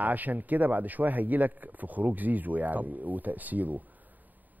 عشان كده بعد شوية هيجي لك في خروج زيزو يعني طب. وتأثيره.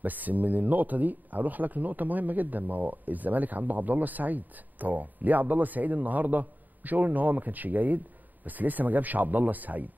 بس من النقطة دي هروح لك لنقطة مهمة جدا. ما هو الزمالك عنده عبد الله السعيد. طبعا. ليه عبد الله السعيد النهارده؟ مش هقول إن هو ما كانش جيد بس لسه ما جابش عبد الله السعيد.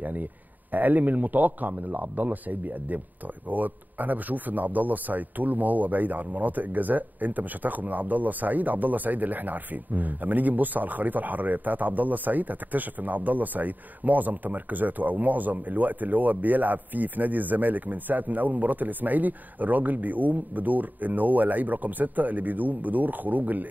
يعني أقل من المتوقع من اللي عبد الله السعيد بيقدمه. طيب هو أنا بشوف إن عبد الله السعيد طول ما هو بعيد عن مناطق الجزاء أنت مش هتاخد من عبد الله السعيد عبد الله السعيد اللي إحنا عارفينه. لما نيجي نبص على الخريطة الحرارية بتاعت عبد الله السعيد هتكتشف إن عبد الله السعيد معظم تمركزاته أو معظم الوقت اللي هو بيلعب فيه في نادي الزمالك من ساعة من أول مباراة الإسماعيلي الراجل بيقوم بدور إن هو لعيب رقم ستة اللي بيقوم بدور خروج ال-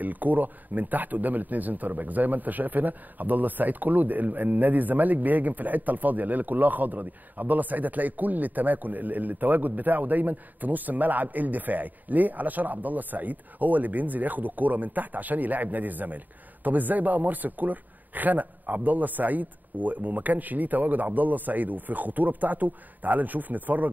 الكورة من تحت قدام الاثنين center back. زي ما أنت شايف هنا عبد الله السعيد كله النادي الزمالك بيهاجم في الحتة الفاضية اللي كلها خضرة دي. عبد الله السعيد هتلاقي كل الأماكن ال- ال- التواجد بتاعه دايما في نص الملعب الدفاعي. ليه؟ علشان عبد الله السعيد هو اللي بينزل ياخد الكورة من تحت عشان يلاعب نادي الزمالك. طب إزاي بقى مارسيل كولر خنق عبد الله السعيد وما كانش ليه تواجد عبد الله السعيد؟ وفي الخطورة بتاعته تعال نشوف نتفرج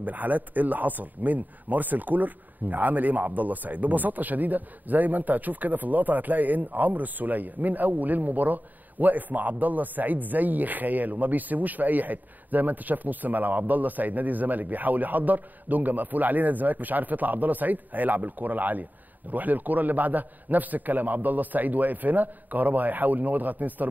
بالحالات اللي حصل من مارسيل كولر عامل إيه مع عبد الله السعيد؟ ببساطة شديدة زي ما أنت هتشوف كده في اللقطة هتلاقي إن عمرو السولية من أول المباراة واقف مع عبد الله السعيد زي خياله ما بيسيبوش في أي حتة. زي ما أنت شايف نص الملعب عبد الله السعيد نادي الزمالك بيحاول يحضر دونجا مقفول عليه نادي الزمالك مش عارف يطلع عبد الله السعيد هيلعب الكرة العالية. نروح للكرة اللي بعدها. نفس الكلام عبد الله السعيد واقف هنا. كهربا هيحاول إن هو يضغط اتنين center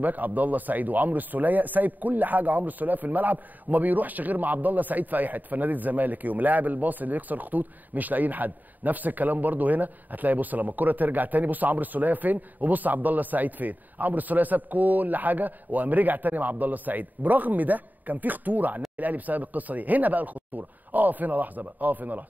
back عبد الله السعيد وعمرو السولية سايب كل حاجة عمرو السولية في الملعب وما بيروحش غير مع عبد الله السعيد في أي حتة. فنادي الزمالك يوم لاعب ال pass اللي يكسر الخطوط مش لاقيين حد. نفس الكلام برده هنا. هتلاقي بص لما الكرة ترجع تاني بص عمرو السولية فين؟ وبص عبد الله السعيد فين؟ عمرو السولية ساب كل حاجة وقام رجع تاني مع عبد الله السعيد. برغم ده كان في خطورة على النادي الأهلي بسبب القصة دي. هنا بقى الخطورة. اقف هنا لحظة بقى؟ اقف هنا لحظة؟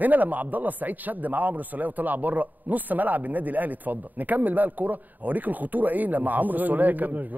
هنا لما عبد الله السعيد شد معاه عمرو السوليه وطلع بره نص ملعب النادي الاهلي اتفضل. نكمل بقى الكوره. اوريك الخطوره إيه لما عمرو السوليه كان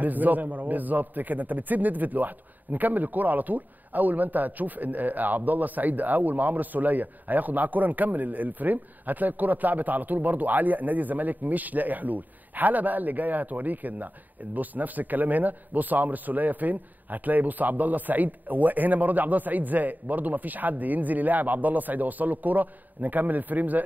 بالظبط. بالظبط كده. انت بتسيب ندفت لوحده. نكمل الكوره على طول. أول ما أنت هتشوف إن آه، عبد الله السعيد أول ما عمرو السولية هياخد معاه الكوره نكمل ال- الفريم هتلاقي الكورة اتلعبت على طول برده عالية نادي الزمالك مش لاقي حلول. الحالة بقى اللي جاية هتوريك إن بص نفس الكلام هنا بص عمرو السولية فين؟ هتلاقي بص عبد الله السعيد هو هنا المره دي عبد الله السعيد زائق برده ما فيش حد ينزل يلاعب عبد الله السعيد يوصل له الكورة نكمل ال frame زي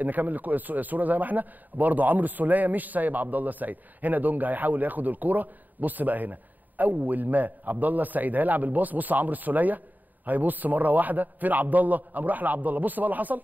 نكمل الصورة زي ما إحنا. برده عمرو السولية مش سايب عبد الله السعيد. هنا دونجا هيحاول ياخد الكورة. بص بقى هنا أول ما عبد الله السعيد هيلعب ال pass بص عمرو السولية هيبص مرة واحدة فين عبد الله قام راح لعبد الله بص بقى اللي حصل.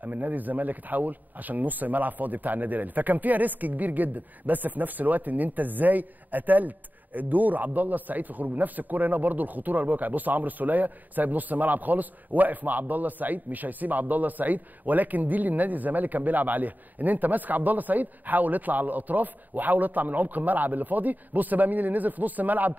قام النادي الزمالك اتحول عشان نص الملعب فاضي بتاع النادي الأهلي. فكان فيها risk كبير جدا. بس في نفس الوقت إن أنت إزاي قتلت دور عبد الله السعيد في خروج. نفس الكورة هنا برضو الخطورة اللي بقولك. بص عمرو السولية سايب نص الملعب خالص واقف مع عبد الله السعيد مش هيسيب عبد الله السعيد. ولكن دي اللي النادي الزمالك كان بيلعب عليها. إن أنت ماسك عبد الله السعيد حاول يطلع على الأطراف وحاول يطلع من عمق الملعب اللي فاضي. بص بقى مين اللي نزل في نص الملعب؟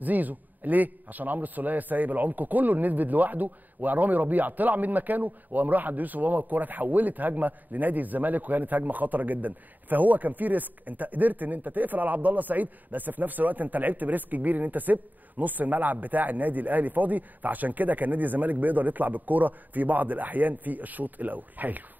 زيزو. ليه؟ عشان عمرو السوليه سايب العمق كله لندفد لوحده ورامي ربيع طلع من مكانه وقام راح عند يوسف اوباما الكورة اتحولت هجمة لنادي الزمالك وكانت هجمة خطرة جدا. فهو كان في risk. انت قدرت إن أنت تقفل على عبد الله سعيد بس في نفس الوقت أنت لعبت ب risk كبير إن أنت سبت نص الملعب بتاع النادي الأهلي فاضي فعشان كده كان نادي الزمالك بيقدر يطلع بالكورة في بعض الأحيان في الشوط الأول. حلو.